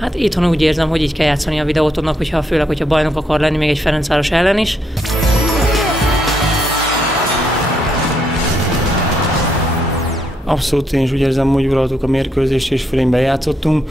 Hát itthon úgy érzem, hogy így kell játszani a videótonnak, hogyha főleg, hogyha bajnok akar lenni még egy Ferencváros ellen is. Abszolút én is úgy érzem, hogy uraltuk a mérkőzést és fölényben játszottunk.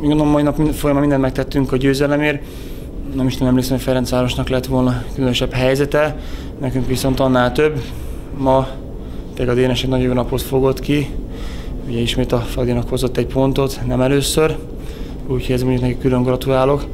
Gondolom, mai nap folyamán mindent megtettünk a győzelemért. Nem is tudom emlékszem, hogy Ferencvárosnak lett volna különösebb helyzete, nekünk viszont annál több. Ma tényleg a Dénes egy nagyon jó napot fogott ki. Ugye ismét a Fadinak hozott egy pontot, nem először, úgyhogy ez mondjuk neki külön gratulálok,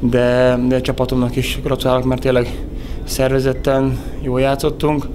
de, de a csapatomnak is gratulálok, mert tényleg szervezetten jól játszottunk.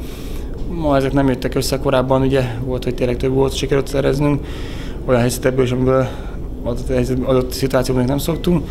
Ma ezek nem jöttek össze korábban, ugye volt, hogy tényleg több volt sikerült szereznünk, olyan helyzetekből is, amiből adott, adott szituációban nem szoktunk.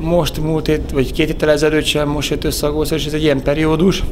Most múlt hét, vagy két héttel ezelőtt sem most jött össze a gólszor, és ez egy ilyen periódus,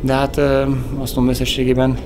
de hát azt mondom összességében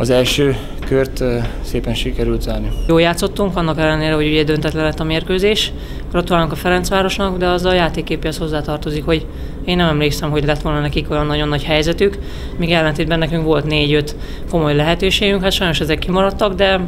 az első kört szépen sikerült zárni. Jó játszottunk, annak ellenére, hogy ugye döntetlen lett a mérkőzés. Gratulálunk a Ferencvárosnak, de az a játékképéhez hozzátartozik, hogy én nem emlékszem, hogy lett volna nekik olyan nagyon nagy helyzetük, míg ellentétben nekünk volt négy-öt komoly lehetőségünk, hát sajnos ezek kimaradtak, de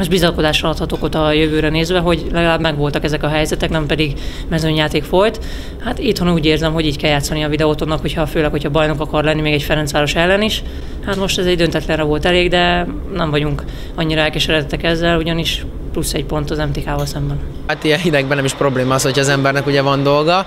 és bizakodásra adhatok ott a jövőre nézve, hogy legalább megvoltak ezek a helyzetek, nem pedig mezőnyjáték folyt. Hát itthon úgy érzem, hogy így kell játszani a videótonnak, hogyha főleg, hogyha bajnok akar lenni még egy Ferencváros ellen is. Hát most ez egy döntetlenre volt elég, de nem vagyunk annyira elkeseredettek ezzel, ugyanis plusz egy pont az MTK-val szemben. Hát ilyen hidegben nem is probléma az, hogy az embernek ugye van dolga.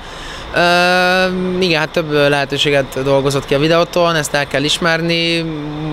Uh, igen, hát több lehetőséget dolgozott ki a videóton, ezt el kell ismerni.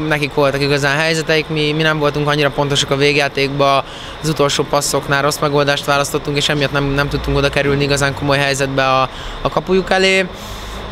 Nekik voltak igazán helyzeteik, mi, mi nem voltunk annyira pontosak a végjátékba, az utolsó passzoknál rossz megoldást választottunk, és emiatt nem, nem tudtunk oda kerülni igazán komoly helyzetbe a, a kapujuk elé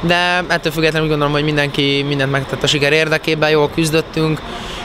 de ettől függetlenül úgy gondolom, hogy mindenki mindent megtett a siker érdekében, jól küzdöttünk,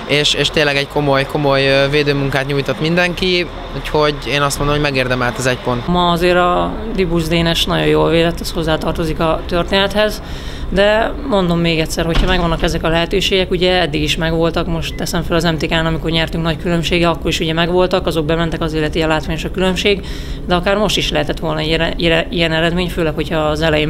és, és tényleg egy komoly, komoly védőmunkát nyújtott mindenki, úgyhogy én azt mondom, hogy megérdemelt az egy pont. Ma azért a Dibusz Dénes nagyon jól védett, ez hozzátartozik a történethez, de mondom még egyszer, hogyha megvannak ezek a lehetőségek, ugye eddig is megvoltak, most teszem fel az MTK-n, amikor nyertünk nagy különbsége, akkor is ugye megvoltak, azok bementek, az életi látványos a különbség, de akár most is lehetett volna ilyen, ilyen eredmény, főleg, hogyha az elején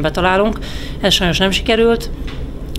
betalálunk. Ez sajnos nem sikerült,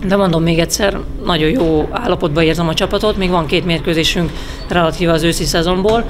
de mondom még egyszer, nagyon jó állapotban érzem a csapatot, még van két mérkőzésünk relatíve az őszi szezonból,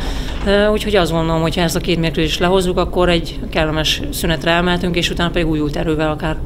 úgyhogy azt gondolom, hogy ha ezt a két mérkőzést lehozzuk, akkor egy kellemes szünetre elmehetünk, és utána pedig újult erővel akár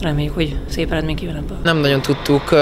reméljük, hogy szép eredmény kijön ebből. Nem nagyon tudtuk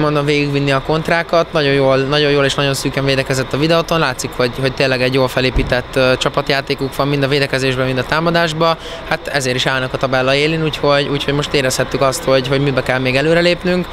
mondom, végigvinni a kontrákat. Nagyon jól, nagyon jól és nagyon szűken védekezett a videóton. Látszik, hogy, hogy tényleg egy jól felépített csapatjátékuk van mind a védekezésben, mind a támadásban. Hát ezért is állnak a tabella élén, úgyhogy, úgyhogy most érezhettük azt, hogy, hogy mibe kell még előrelépnünk.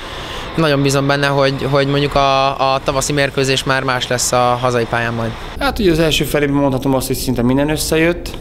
Nagyon bízom benne, hogy, hogy mondjuk a, a tavaszi mérkőzés már más lesz a hazai pályán majd. Hát ugye az első felében mondhatom azt, hogy szinte minden összejött.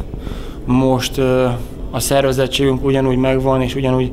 Most a szervezettségünk ugyanúgy megvan, és ugyanúgy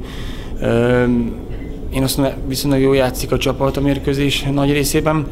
én azt mondom, viszonylag jól játszik a csapat a mérkőzés nagy részében.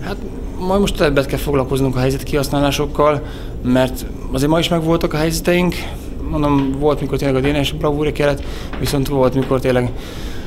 Hát majd most többet kell foglalkoznunk a helyzet kihasználásokkal, mert azért ma is megvoltak a helyzeteink. Mondom, volt, mikor tényleg a Dénes bravúra kellett, viszont volt, mikor tényleg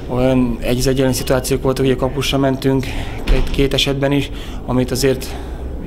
olyan egy egyenlő szituációk voltak, hogy a kapusra mentünk két, két esetben is, amit azért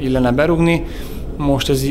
illene berúgni. Most ez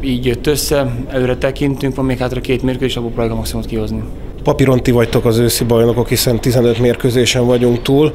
így jött össze, előre tekintünk, van még hátra két mérkőzés, abból próbáljuk a maximumot kihozni. Papíron ti vagytok az őszi bajnokok, hiszen 15 mérkőzésen vagyunk túl.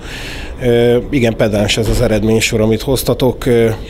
E, igen, pedáns ez az eredménysor, amit hoztatok.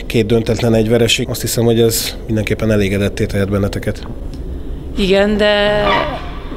Két döntetlen, egy vereség. Azt hiszem, hogy ez mindenképpen elégedetté tehet benneteket. Igen, de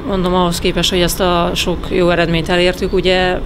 mondom ahhoz képest, hogy ezt a sok jó eredményt elértük, ugye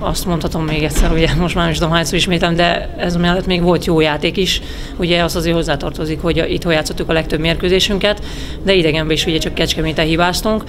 azt mondhatom még egyszer, ugye most már nem is tudom hányszor ismétem, de ez mellett még volt jó játék is. Ugye az azért hozzátartozik, hogy itt játszottuk a legtöbb mérkőzésünket, de idegenben is ugye csak kecskeméten hibáztunk.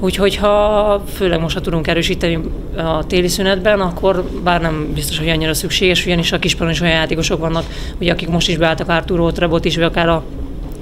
Úgyhogy ha főleg most ha tudunk erősíteni a téli szünetben, akkor bár nem biztos, hogy annyira szükséges, ugyanis a kispadon is olyan játékosok vannak, ugye, akik most is beálltak Arturo Trebot is, vagy akár a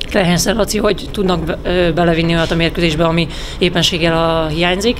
Klehenszer Laci, hogy tudnak belevinni olyat a mérkőzésbe, ami éppenséggel a hiányzik.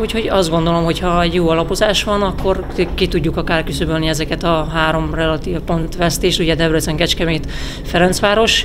Úgyhogy azt gondolom, hogy ha egy jó alapozás van, akkor ki tudjuk akár küszöbölni ezeket a három relatív pontvesztést, ugye Debrecen, Kecskemét, Ferencváros,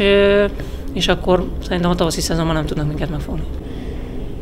és akkor szerintem a tavaszi szezonban nem tudnak minket megfogni.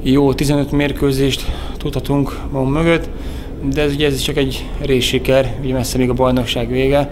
Jó 15 mérkőzést tudhatunk magunk mögött, de ez ugye ez csak egy részsiker, ugye messze még a bajnokság vége.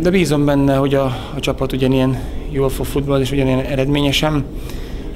De bízom benne, hogy a, a csapat ugyanilyen jól fog futball és ugyanilyen eredményesen.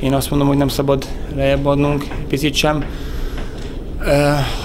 Én azt mondom, hogy nem szabad lejjebb adnunk, picit sem.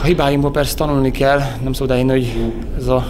A hibáinkból persze tanulni kell, nem szabad elhinni, hogy ez a,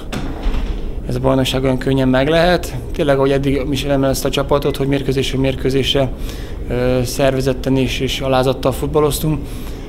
ez a bajnokság olyan könnyen meg lehet. Tényleg, ahogy eddig is elemel ezt a csapatot, hogy mérkőzésről mérkőzésre szervezetten és, és alázattal futballoztunk,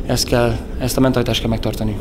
ezt, kell, ezt a mentalitást kell megtartani.